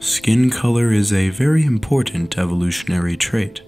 Skin color is a very important evolutionary trait.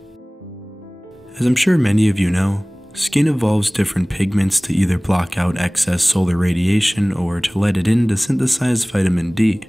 As I'm sure many of you know, skin evolves different pigments to either block out excess solar radiation or to let it in to synthesize vitamin D.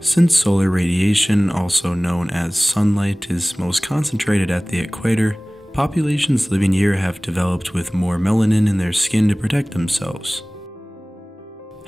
Since solar radiation, also known as sunlight, is most concentrated at the equator, populations living here have developed with more melanin in their skin to protect themselves.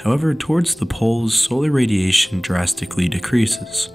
However, towards the poles, solar radiation drastically decreases.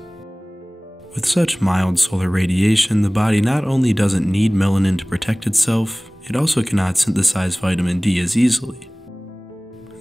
With such mild solar radiation, the body not only doesn't need melanin to protect itself, it also cannot synthesize vitamin D as easily.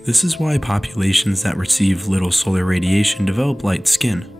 This is why populations that receive little solar radiation develop light skin.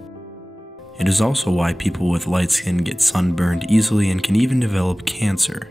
It is also why people with light skin get sunburned easily and can even develop cancer.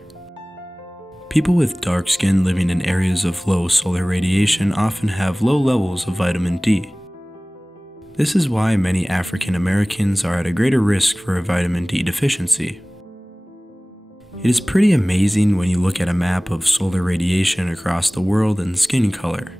People with dark skin living in areas of low solar radiation often have low levels of vitamin D. This is why many African Americans are at a greater risk for a vitamin D deficiency. It is pretty amazing when you look at a map of solar radiation across the world and skin color.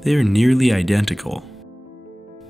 They are nearly identical.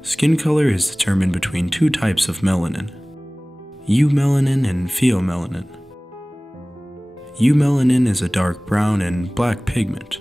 Skin color is determined between two types of melanin, eumelanin and pheomelanin. Eumelanin is a dark brown and black pigment.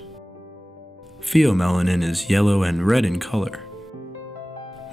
Pheomelanin is yellow and red in color.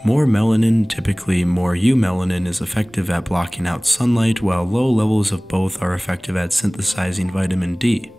More melanin, typically more eumelanin, is effective at blocking out sunlight, while low levels of both are effective at synthesizing vitamin D.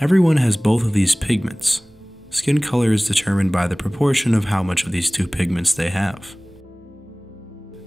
Everyone has both of these pigments. Skin color is determined by the proportion of how much of these two pigments they have.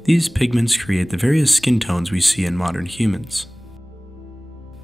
These pigments create the various skin tones we see in modern humans.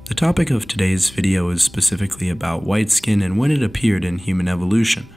The topic of today's video is specifically about white skin and when it appeared in human evolution.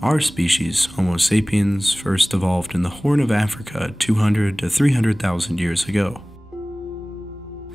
Our species, Homo sapiens, first evolved in the Horn of Africa 200 to 300,000 years ago.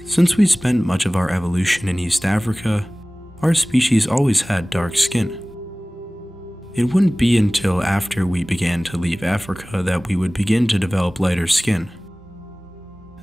Since we spent much of our evolution in East Africa, our species always had dark skin. It wouldn't be until after we began to leave Africa that we would begin to develop lighter skin.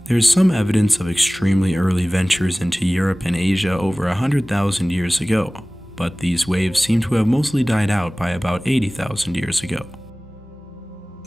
There is some evidence of extremely early ventures into Europe and Asia over 100,000 years ago, but these waves seem to have mostly died out by about 80,000 years ago.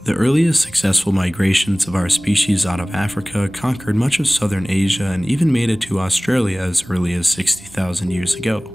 The earliest successful migrations of our species out of Africa conquered much of southern Asia and even made it to Australia as early as 60,000 years ago.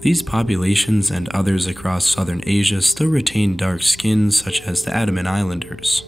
These populations and others across southern Asia still retain dark skins such as the Andaman Islanders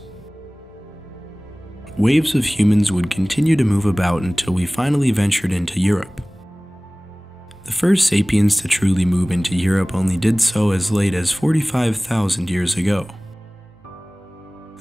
waves of humans would continue to move about until we finally ventured into Europe. The first sapiens to truly move into Europe only did so as late as 45,000 years ago.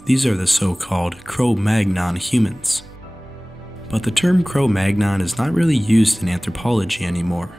These are the so-called Cro-Magnon humans. But the term Cro-Magnon is not really used in anthropology anymore.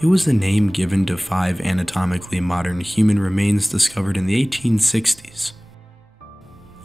It was the name given to five anatomically modern human remains discovered in the 1860s.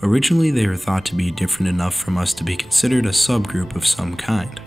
Originally, they were thought to be different enough from us to be considered a subgroup of some kind.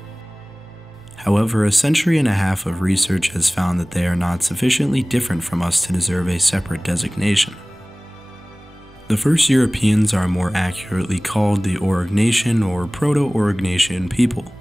However, a century and a half of research has found that they are not sufficiently different from us to deserve a separate designation. The first Europeans are more accurately called the Aurignacian or Proto-Aurignacian people.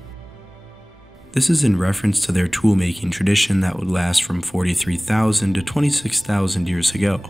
This is in reference to their tool-making tradition that would last from 43,000 to 26,000 years ago.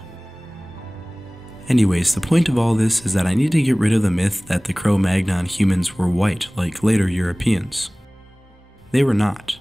Anyways, the point of all this is that I need to get rid of the myth that the Cro-Magnon humans were white like later Europeans. They were not.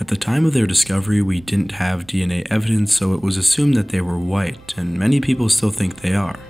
At the time of their discovery, we didn't have DNA evidence, so it was assumed that they were white, and many people still think they are.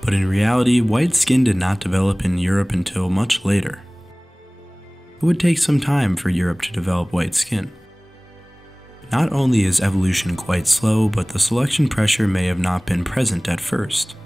But in reality, white skin did not develop in Europe until much later. It would take some time for Europe to develop white skin. Not only is evolution quite slow, but the selection pressure may have not been present at first.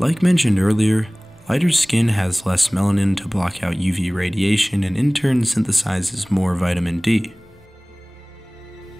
Like mentioned earlier, lighter skin has less melanin to block out UV radiation and in turn synthesizes more vitamin D.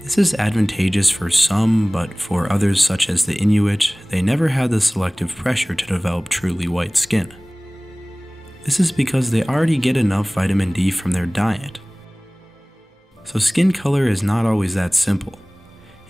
This is advantageous for some, but for others such as the Inuit, they never had the selective pressure to develop truly white skin. This is because they already get enough vitamin D from their diet, so skin color is not always that simple.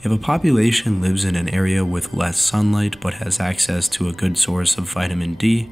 If a population lives in an area with less sunlight but has access to a good source of vitamin D,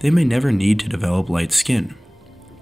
they may never need to develop light skin.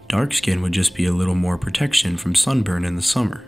Dark skin would just be a little more protection from sunburn in the summer.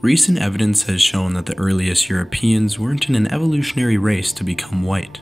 recent evidence has shown that the earliest Europeans weren't in an evolutionary race to become white.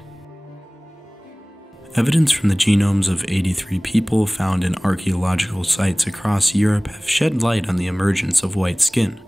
Evidence from the genomes of 83 people found in archaeological sites across Europe have shed light on the emergence of white skin.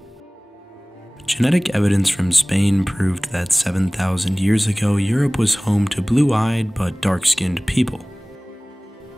Genetic evidence from Spain proved that 7,000 years ago Europe was home to blue-eyed but dark-skinned people.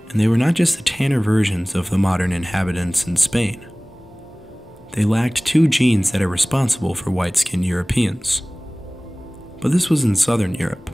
And they were not just the tanner versions of the modern inhabitants in Spain. They lacked two genes that are responsible for white-skinned Europeans. But this was in southern Europe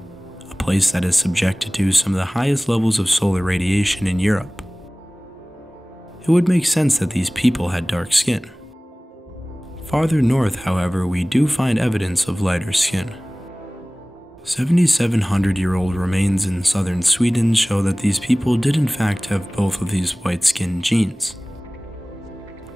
place that is subjected to some of the highest levels of solar radiation in Europe. It would make sense that these people had dark skin. Farther north, however, we do find evidence of lighter skin. 7,700 year old remains in southern Sweden show that these people did in fact have both of these white skin genes.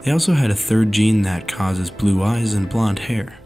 They also had a third gene that causes blue eyes and blonde hair.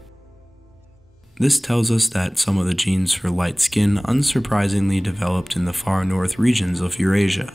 This tells us that some of the genes for light skin unsurprisingly developed in the far north regions of Eurasia.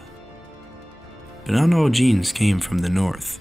But not all genes came from the north.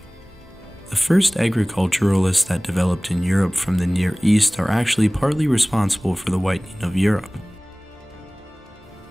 The first agriculturalists that developed in Europe from the Near East are actually partly responsible for the whitening of Europe.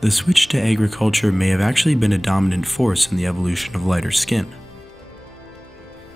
The switch to agriculture may have actually been a dominant force in the evolution of lighter skin.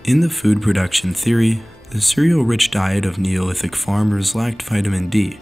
In the food production theory, the cereal-rich diet of Neolithic farmers lacked vitamin D.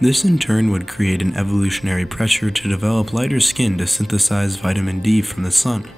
This in turn would create an evolutionary pressure to develop lighter skin to synthesize vitamin D from the sun.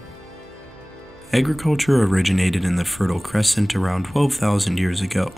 Agriculture originated in the Fertile Crescent around 12,000 years ago,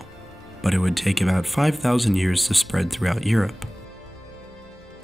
but it would take about 5,000 years to spread throughout Europe.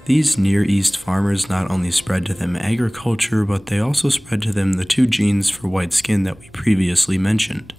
These Near East farmers not only spread to them agriculture, but they also spread to them the two genes for white skin that we previously mentioned.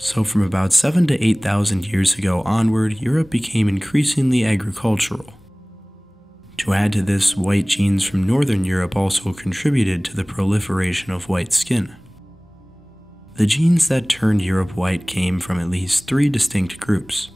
So from about 7 to 8,000 years ago onward, Europe became increasingly agricultural. To add to this, white genes from Northern Europe also contributed to the proliferation of white skin. The genes that turned Europe white came from at least three distinct groups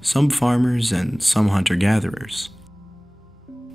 some farmers and some hunter gatherers.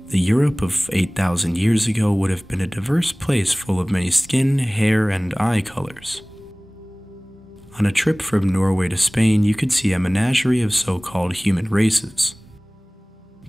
The Europe of 8,000 years ago would have been a diverse place full of many skin, hair, and eye colors. On a trip from Norway to Spain, you could see a menagerie of so-called human races.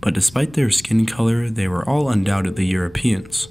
But despite their skin color, they were all undoubtedly Europeans.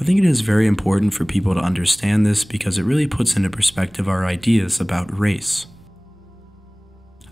I think it is very important for people to understand this because it really puts into perspective our ideas about race.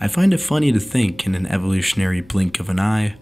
I find it funny to think in an evolutionary blink of an eye,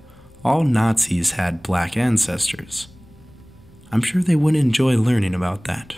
all Nazis had black ancestors. I'm sure they wouldn't enjoy learning about that.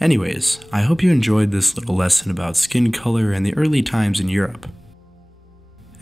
Anyways, I hope you enjoyed this little lesson about skin color and the early times in Europe.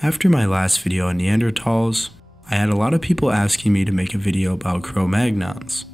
After my last video on Neanderthals, I had a lot of people asking me to make a video about Cro-Magnons.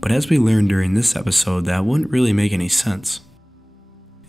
But as we learned during this episode, that wouldn't really make any sense.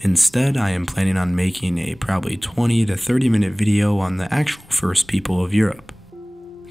Instead, I am planning on making a probably 20 to 30 minute video on the actual first people of Europe,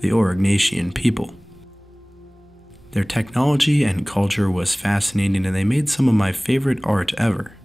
the Aurignacian people. Their technology and culture was fascinating and they made some of my favorite art ever.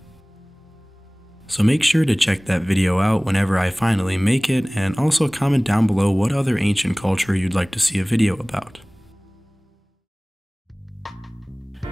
So make sure to check that video out whenever I finally make it and also comment down below what other ancient culture you'd like to see a video about.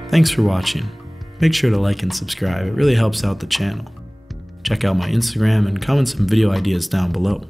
Thanks for watching. Make sure to like and subscribe, it really helps out the channel. Check out my Instagram and comment some video ideas down below.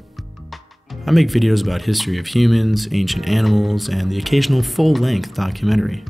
I make videos about history of humans, ancient animals, and the occasional full-length documentary.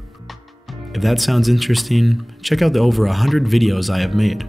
If that sounds interesting, check out the over 100 videos I have made.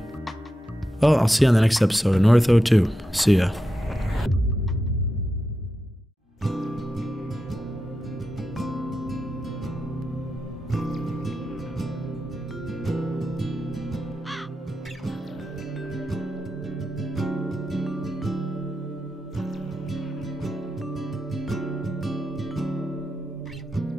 Well, I'll see you on the next episode of North 02. See ya.